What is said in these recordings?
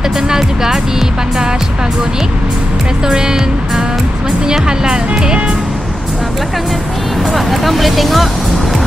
terkenal juga di bandar Chicago ni. Restoran um, semestinya halal, okey. Uh, belakang ni, nampak belakang boleh tengok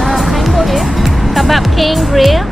uh, signboard dia. Kebab King Grill.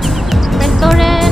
Restoran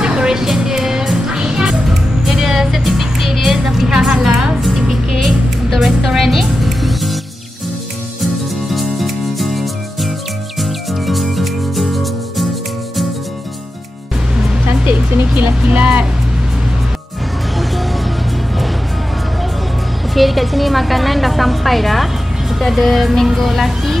Okey dekat sini makanan dah sampai dah. Kita ada mango lassi.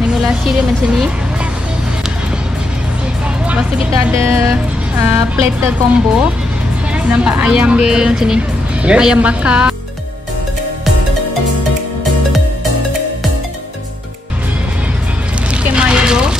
Mango lassi dia macam ni. Lepas tu kita ada uh, platter combo. Nampak ayam dia macam ni. Okay. Ayam bakar. Chicken mayo roll.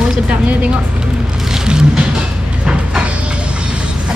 Oh sedapnya tengok.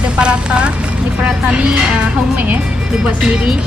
Ada paratha. Ni paratha ni uh, homemade eh. Dia buat sendiri.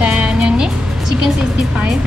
Dan yang ni chicken 65.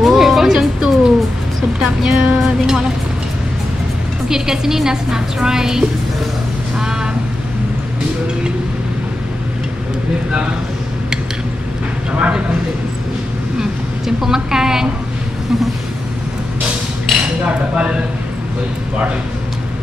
Oh, macam tu. Sedapnya. Tengoklah. Okey, dekat sini Nas nak try uh, hmm, jemput makan.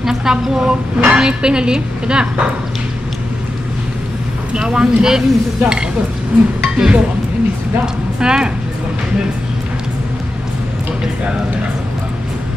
Nas tabur. Bumbu nipis tadi. Sedap. Bawang sikit. Ini sedap apa? Hmm. Sedap. Ini sedap. Ha.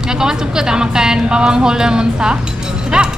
Ya, kawan suka tak makan bawang Holland mentah? Sedap.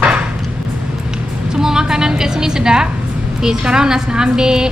Semua makanan kat sini sedap. Okay, sekarang Nas nak ambil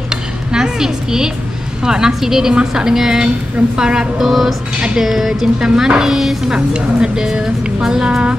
nasi sikit. Nampak nasi dia dia masak dengan rempah ratus, ada jintan manis, nampak? Ada kepala.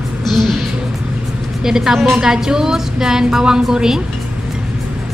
Dia ada tabur gajus dan bawang goreng.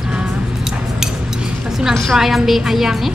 Ha. Lepas tu nak try ambil ayam ni.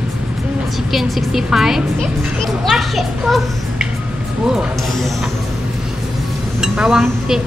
Chicken 65. Wash it first. Oh. Bawang open it.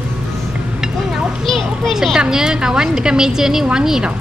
Sedapnya kawan dekat meja ni wangi tau.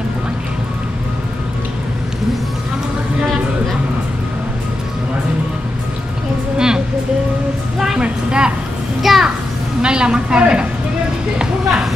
Makan. Hmm. Hmm, sedap. Marilah makan.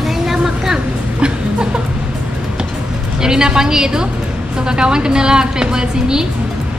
Naila makan. Jadi nak panggil tu. So kawan-kawan kenalah travel sini.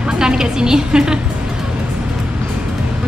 Makan dekat sini.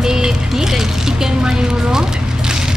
Ambil ni dari chicken mayo roll.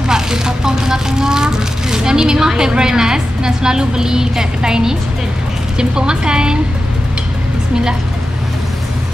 Nampak dia potong tengah-tengah. Dan ni memang favourite Nas. Nas selalu beli kat kedai ni. Jemput makan. Bismillah.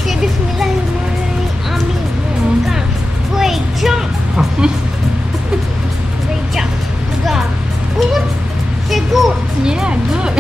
Bismillahirrahmanirrahim. Makan. Wait, jump. Good. Say good. Yeah, good.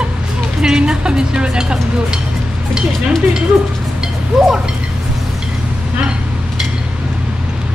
Rina habis suruh cakap good. Kecil nanti dulu. Good.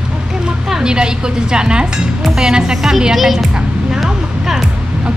Okay, makan. Dia dah ikut jejak Nas. Apa yang Nas cakap, dia akan cakap. Now makan.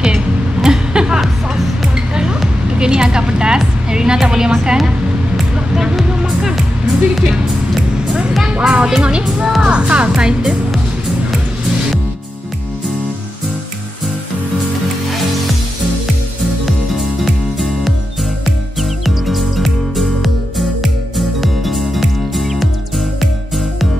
Okay. Hot sauce makan. okay, ni agak pedas. Rina tak boleh makan. Makan dulu makan. Nanti. Wow, tengok ni. Besar saiz dia.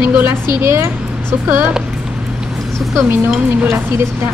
Mango lassi dia suka suka minum mango lassi dia sedap.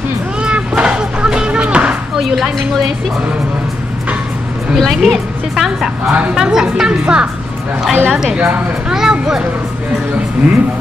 Hmm. Ni aku suka minum. Oh, you like mango lassi? You like it? Say thumbs up. Thumbs up. Thumbs up. I love it. I love it. Hmm?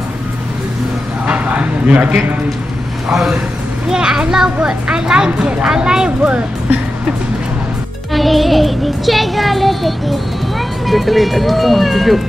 You like it? Yeah, I love it. I like it. I like it. Di di cek gala tadi. Dia kelih pun sejuk.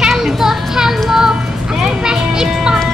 Hello, hello. Aku pasti pop.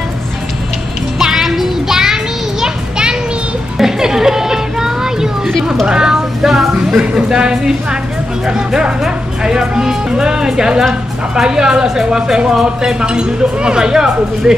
Danny, Danny, yes, Danny. Where are you? Out sedap ni kedai ni. Makan sedap lah. Ayam ni lah jalan. Tak payahlah sewa-sewa hotel mami duduk rumah saya pun boleh.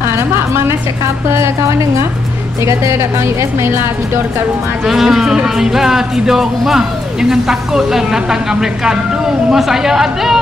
ha, nampak Mak Nas cakap apa kawan dengar? Dia kata datang US mainlah tidur dekat rumah je. Ah, Inilah tidur rumah. Jangan takutlah datang Amerika tu. Rumah saya ada.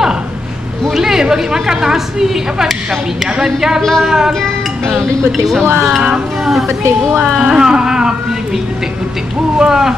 Boleh bagi makan nasi. Apa tapi jalan-jalan. Ha, beli petik buah. Beli petik buah. Ah, pergi kutik-kutik buah.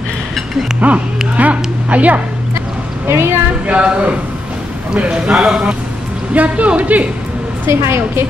ha, ha, ayam. Erina, Jatuh kecil. say hi okay?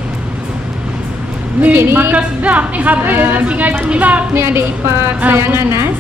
Ni Okey, ni- makan sedap. Ni habis Ah. dah tinggal tulak. Ni adik ipar kesayangan Nas.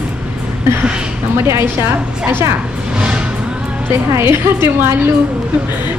Nama dia Aisyah. Aisyah. Say hi. dia malu.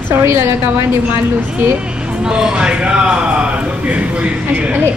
Sorry lah kawan dia malu sikit. Oh my god, look at who is here. Alik.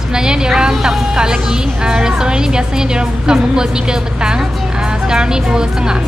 Sebenarnya dia orang tak buka lagi. Uh, restoran ni biasanya dia orang buka pukul 3 petang. Uh, sekarang ni 2.30.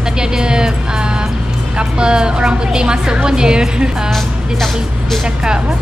Tadi ada uh, couple orang putih masuk pun dia uh, dia tak boleh dia cakap apa?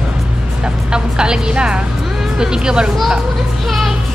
Tak, tak buka lagi lah. Pukul 3 baru buka.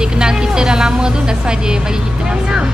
Dia kenal kita dah lama tu dah why dia bagi kita masuk.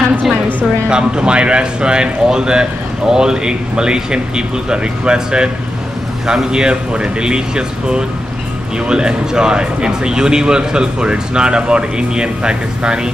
Come to my restaurant. Come to my restaurant. All the all eight Malaysian people are requested. Come here for a delicious food. You will enjoy. It's a universal food. It's not about Indian, Pakistani.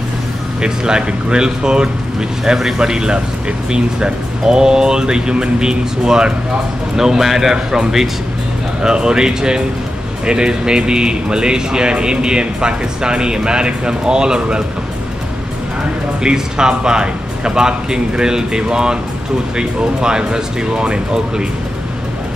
It's like a grill food which everybody loves. It means that all the human beings who are, no matter from which uh, origin, it is maybe Malaysian, Indian, Pakistani, American, all are welcome. Please stop by Kebab King Grill, Devon 2305 West Devon in Oakley.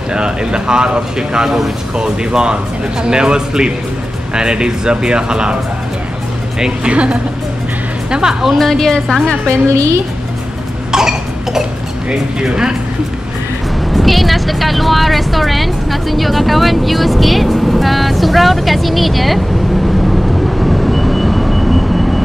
Uh, in the heart of Chicago, which is called Devon, which never sleep, and it is Zabia Halal. Thank you. Nampak owner dia sangat friendly. Thank you. Okay, Nas dekat luar restoran Nak tunjuk kawan view sikit. Uh, Surau dekat sini je.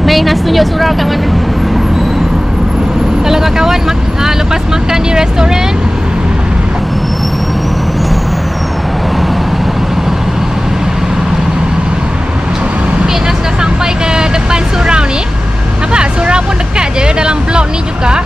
Baik, Nas tunjuk surau kat mana. Kalau kawan-kawan mak- uh, lepas makan di restoran Okay, Nas dah sampai ke depan surau ni. Nampak? Surau pun dekat je dalam blok ni juga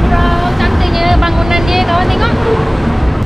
Surau cantiknya bangunan dia kawan tengok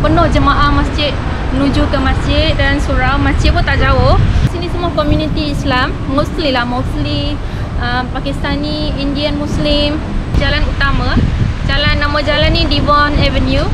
Penuh jemaah masjid menuju ke masjid dan surau masjid pun tak jauh Sini semua komuniti Islam Mostly lah mostly uh, Pakistani, Indian Muslim Jalan utama. Jalan nama jalan ni Devon Avenue.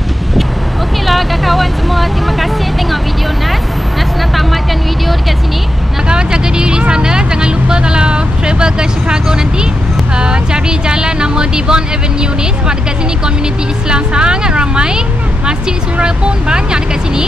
Okey lah kawan-kawan semua Terima kasih tengok video Nas. Nas nak tamatkan video dekat sini. Nak kawan jaga diri di sana Jangan lupa kalau travel ke Chicago nanti uh, Cari jalan nama Devon Avenue ni. Sebab dekat sini komuniti Islam sangat ramai. Masjid surau pun banyak dekat sini.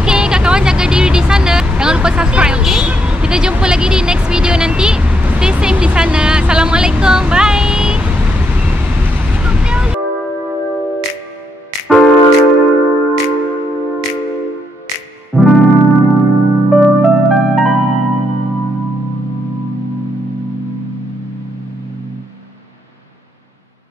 Okey kawan-kawan jaga diri di sana. Jangan lupa subscribe okey Kita jumpa lagi di next video nanti. Stay safe di sana. Assalamualaikum. Bye